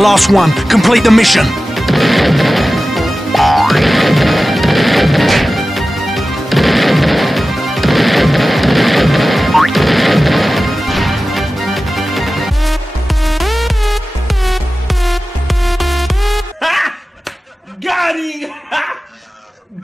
last one. Complete the mission.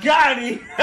Got him!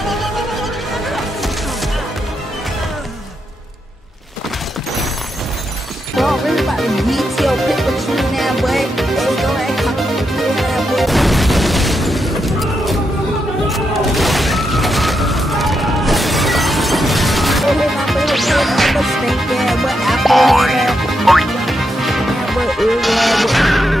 Ooh,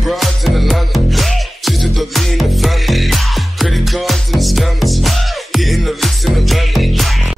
broads in Atlanta. Twisted the in the family. Credit cards and. Hitting the licks in the.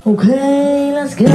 Okay, let's go.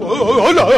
Oh, no.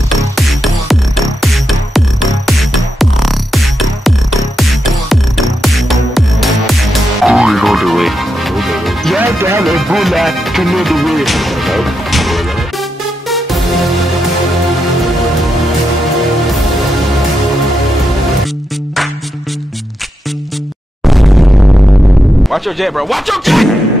Watch your jet, bro. Watch your jet!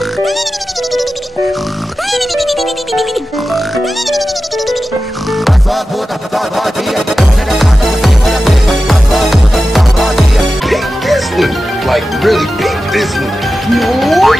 Pick this one! Like, really pick this one! More!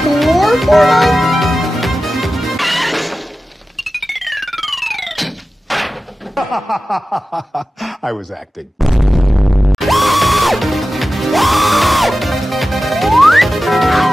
I was acting.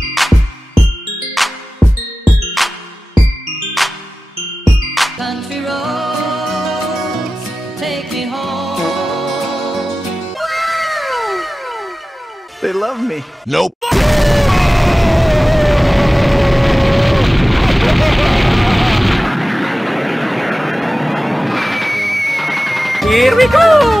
Here we go!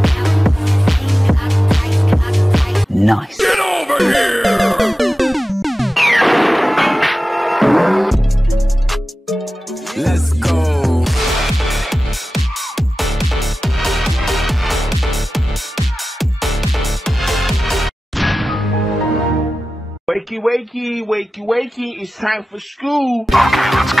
wakey, wakey, wakey, it's time for school. Okay, let's go.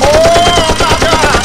Oh my god!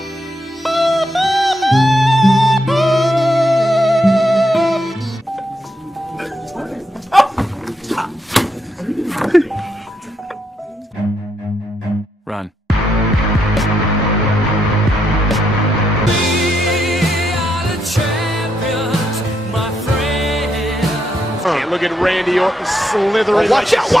Watch out!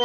I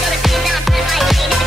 gotta clean up my life, you know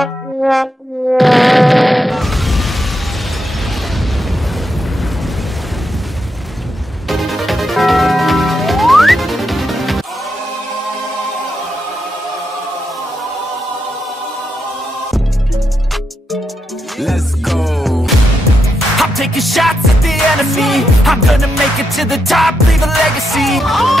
to the top, leave a legacy.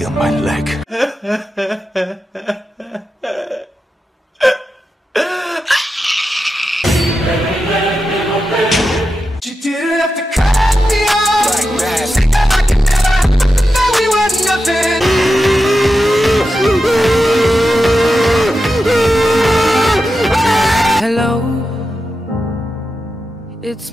Feel my leg.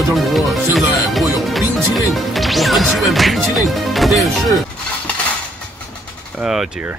打开哈张国，现在我有冰淇淋，我很喜欢冰淇淋。电视 Oh dear.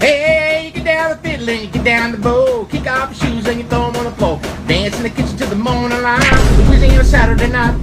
Hey, you get down the fiddle and you get down the bow. Kick off your shoes and you throw 'em on the floor. Dance in the kitchen till the morning light. Louisiana Saturday night.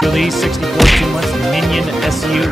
Release 64 two months. Minion SU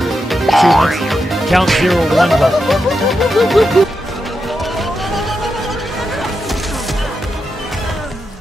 two months. Count zero one month.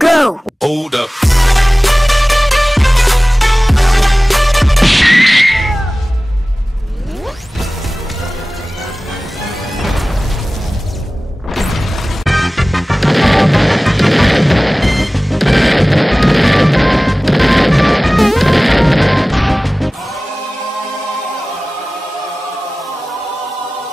Go! Hold up.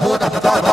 da, da,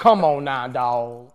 Come on now, dog.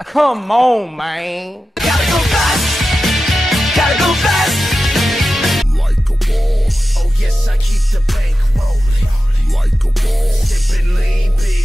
Come on, man. Gotta go fast. Gotta go fast. Like a boss. Oh yes, I keep the bank rolling. Like a boss. Sipping lean big.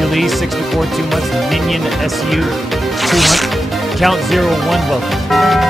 Yuli, 64, two months. Minion SU, two months. Count zero one, welcome.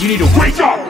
You need to wake up!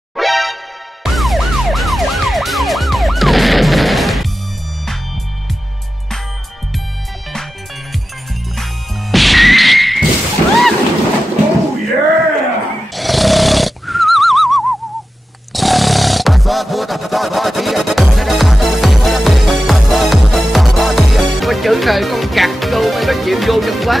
Vô mày có chịu vô trong quá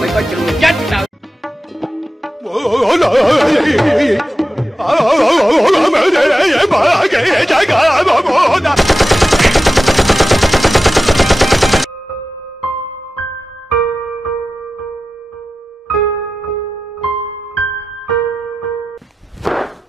Mày có chịu chết đâu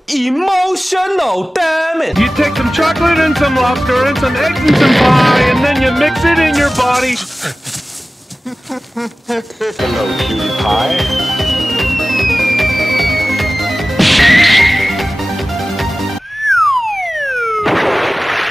Emotional, damn it! You take some chocolate and some lobster and some eggs and some pie, and then you mix it in your body. Hello, cutie pie.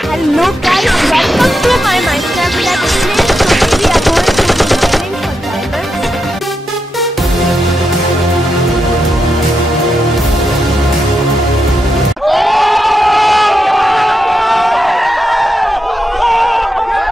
Hello guys, welcome to my Minecraft Let's Play. Today we are going to be mining for diamonds.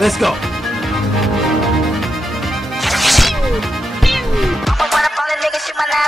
Let's go. 早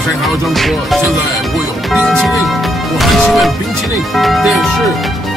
上还要装车，现在我有冰淇淋，我还希冰淇淋电视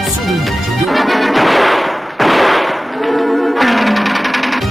送进去，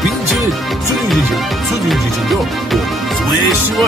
冰淇淋送进去，送进去就掉，我最希望。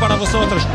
Para vosotros.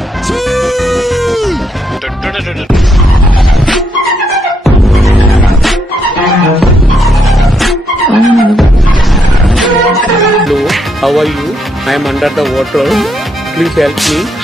Hello, how are you? I am under the water. Please help me.